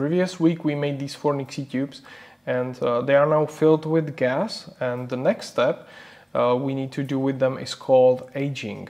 Previous week we made these four Nixie tubes and uh, they are now filled with gas and the next step uh, we need to do with them is called aging.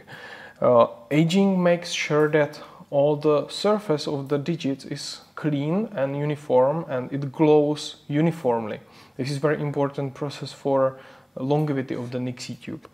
Uh, aging makes sure that all the surface of the digits is clean and uniform and it glows uniformly. This is very important process for longevity of the Nixie tube.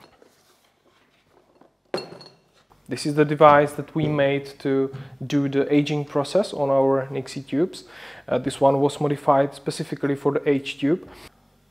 This is the device that we made to do the aging process on our Nixie tubes. Uh, this one was modified specifically for the H tube.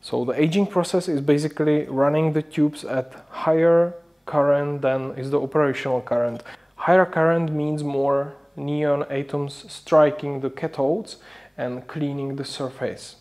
So the aging process is basically running the tubes at higher current than is the operational current. Higher current means more neon atoms striking the cathodes and cleaning the surface.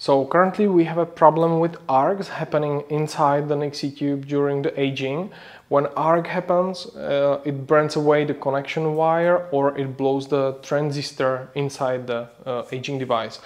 So currently we have a problem with arcs happening inside the Nixie tube during the aging. When arc happens, uh, it burns away the connection wire or it blows the transistor inside the uh, aging device.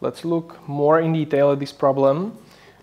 Let's look more in detail at this problem.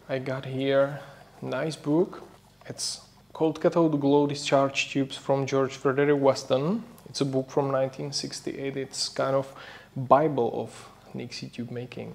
I got here nice book. It's called Cathode Glow Discharge Tubes from George Frederick Weston. It's a book from 1968. It's kind of Bible of Nixie tube making.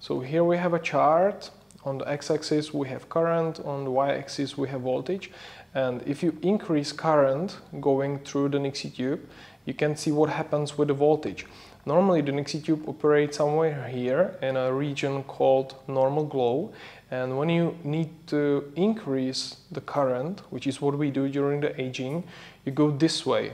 So here we have a chart. On the x-axis we have current, on the y-axis we have voltage. And if you increase current going through the Nixie tube, you can see what happens with the voltage. Normally the Nixie tube operates somewhere here in a region called normal glow. And when you need to increase the current, which is what we do during the aging, you go this way,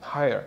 higher.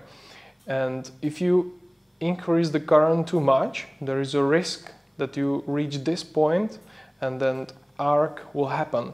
And if you increase the current too much, there is a risk that you reach this point and then arc will happen.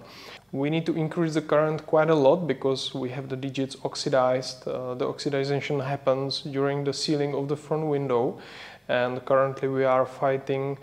We need to increase the current quite a lot because we have the digits oxidized. Uh, the oxidation happens during the sealing of the front window and currently we are fighting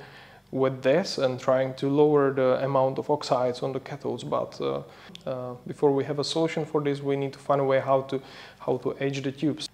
with this and trying to lower the amount of oxides on the cathodes but uh, uh, before we have a solution for this we need to find a way how to how to age the tubes.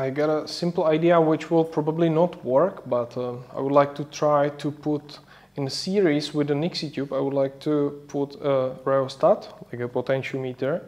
I got a simple idea which will probably not work, but uh, I would like to try to put in a series with the Nixie tube, I would like to put a rheostat, like a potentiometer,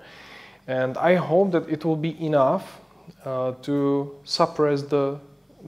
and I hope that it will be enough uh, to suppress the,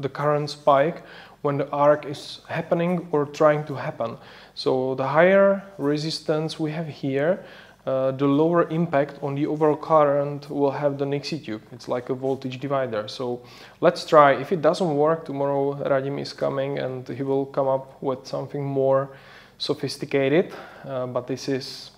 the current spike when the arc is happening or trying to happen. So the higher resistance we have here, uh, the lower impact on the overall current will have the Nixie tube. It's like a voltage divider. So let's try. If it doesn't work, tomorrow Radim is coming and he will come up with something more sophisticated. Uh, but this is,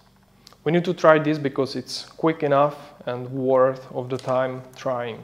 we need to try this because it's quick enough and worth of the time trying.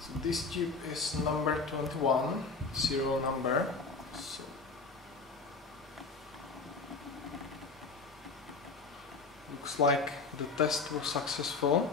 So this tube is number 21 serial number. So looks like the test was successful.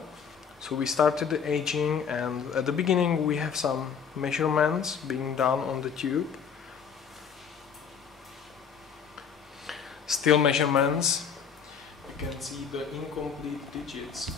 So we started the aging and at the beginning we have some measurements being done on the tube. Still measurements. You can see the incomplete digits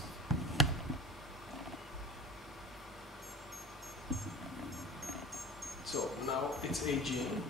It's aging.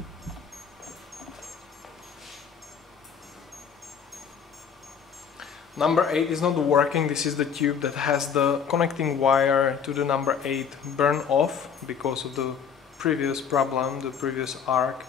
Number 8 is not working, this is the tube that has the connecting wire to the number 8 burn off because of the previous problem, the previous arc.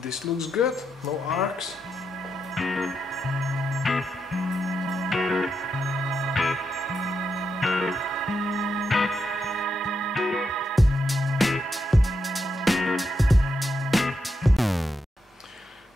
This looks good, no arcs.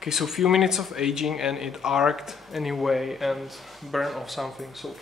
Okay, so a few minutes of aging and it arced anyway and burned off something. So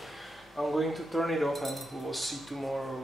I'm going to turn it off and we'll see tomorrow.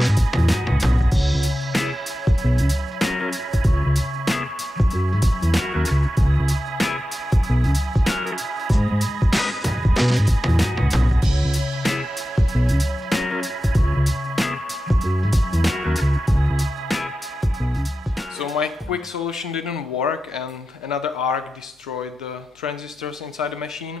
Quick solution didn't work and another arc destroyed the transistors inside the machine.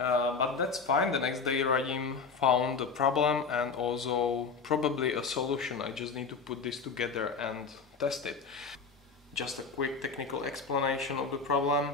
Uh, but that's fine, the next day Radim found the problem and also probably a solution. I just need to put this together and test it. Just a quick technical explanation of the problem.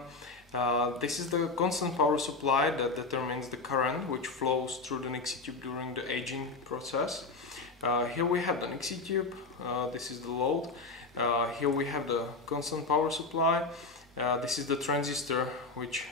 Uh, this is the constant power supply that determines the current which flows through the Nixie tube during the aging process. Uh, here we have the Nixie tube, uh, this is the load. Uh, here we have the constant power supply. Uh, this is the transistor which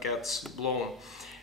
gets blown.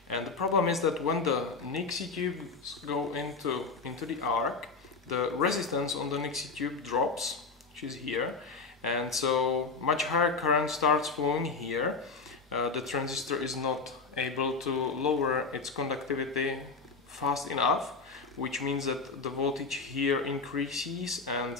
And the problem is that when the Nixie tubes go into, into the arc, the resistance on the Nixie tube drops, which is here, and so much higher current starts flowing here. Uh, the transistor is not able to lower its conductivity fast enough, which means that the voltage here increases and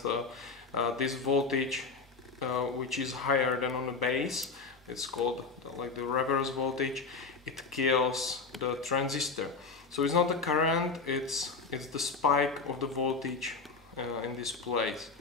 uh, this voltage, uh, which is higher than on the base, it's called like the reverse voltage, it kills the transistor. So it's not the current, it's, it's the spike of the voltage uh, in this place.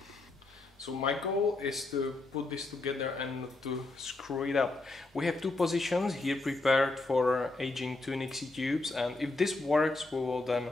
So my goal is to put this together and not to screw it up. We have two positions here prepared for aging two Nixie tubes and if this works we will then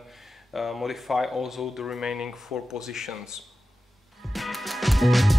uh, modify also the remaining four positions. Thank you.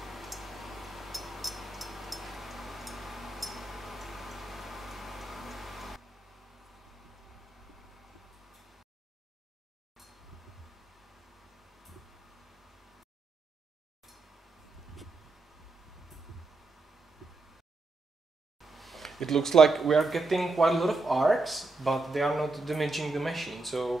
It looks like we are getting quite a lot of arcs, but they are not damaging the machine. So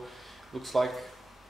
looks like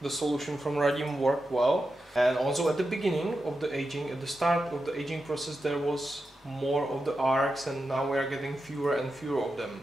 the solution from Radim worked well. And also at the beginning of the aging, at the start of the aging process, there was more of the arcs and now we are getting fewer and fewer of them.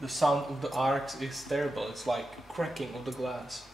The sound of the arcs is terrible. It's like cracking of the glass.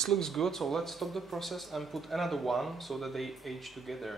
This looks good, so let's stop the process and put another one so that they age together.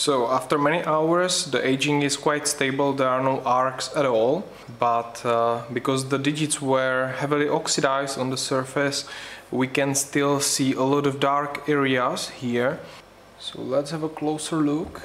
So after many hours the aging is quite stable, there are no arcs at all, but uh, because the digits were heavily oxidized on the surface, we can still see a lot of dark areas here. So let's have a closer look.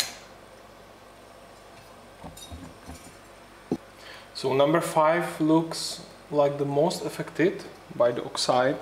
So number 5 looks like the most affected by the oxide.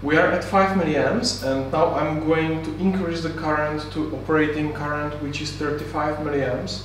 We are at 5 milliamps and now I'm going to increase the current to operating current which is 35 milliamps.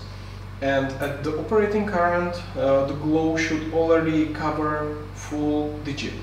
And at the operating current uh, the glow should already cover full digit.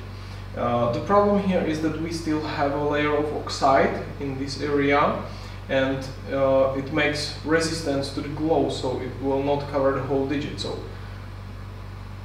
Uh, the problem here is that we still have a layer of oxide in this area and uh, it makes resistance to the glow so it will not cover the whole digit. So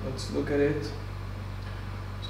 let's look at it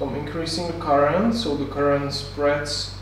I'm increasing the current, so the current spreads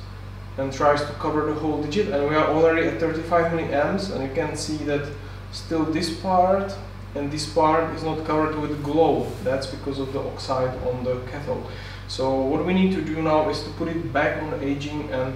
and tries to cover the whole digit and we are already at 35 milliamps and you can see that still this part and this part is not covered with glow. That's because of the oxide on the cathode. So what we need to do now is to put it back on aging and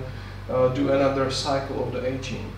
uh, do another cycle of the aging.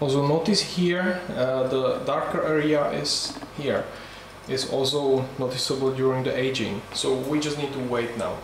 Also notice here uh, the darker area is here is also noticeable during the aging. So we just need to wait now.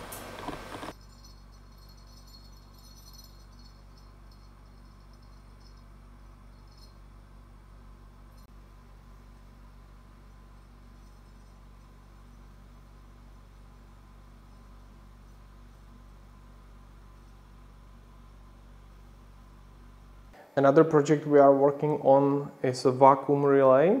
Another project we are working on is a vacuum relay.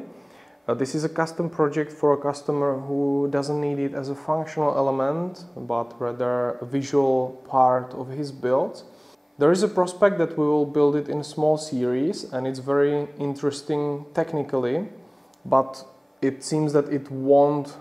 Uh, this is a custom project for a customer who doesn't need it as a functional element, but rather a visual part of his build. There is a prospect that we will build it in a small series and it's very interesting technically, but it seems that it won't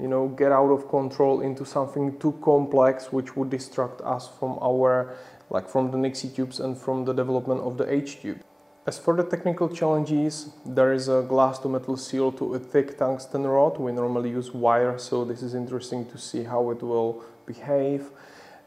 you know, get out of control into something too complex which would distract us from our, like from the Nixie tubes and from the development of the H tube. As for the technical challenges, there is a glass to metal seal to a thick tungsten rod. We normally use wire, so this is interesting to see how it will behave.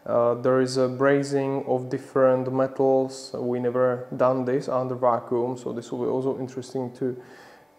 Uh, there is a brazing of different metals. We never done this under vacuum, so this will be also interesting to,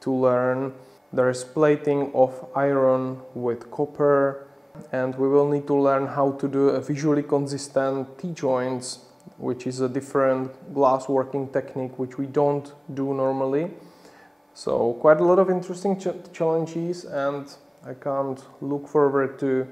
to learn. There is plating of iron with copper and we will need to learn how to do a visually consistent T-joints which is a different glass working technique which we don't do normally. So quite a lot of interesting ch challenges and I can't look forward to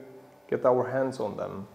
get our hands on them.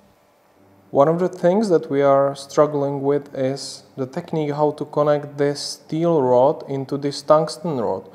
One of the things that we are struggling with is the technique how to connect this steel rod into this tungsten rod.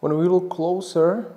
When we look closer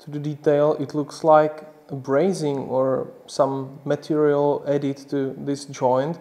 to the detail, it looks like a brazing or some material added to this joint.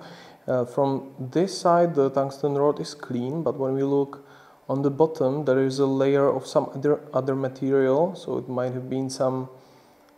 Uh, from this side, the tungsten rod is clean, but when we look on the bottom, there is a layer of some other, other material, so it might have been some,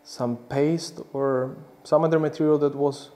some paste or some other material that was,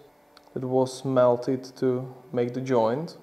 that was melted to make the joint.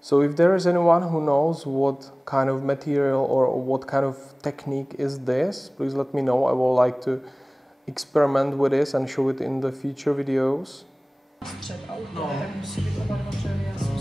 So if there is anyone who knows what kind of material or what kind of technique is this, please let me know. I would like to experiment with this and show it in the future videos. střed auta, no. tak musí být oba dva břehy. Já jsem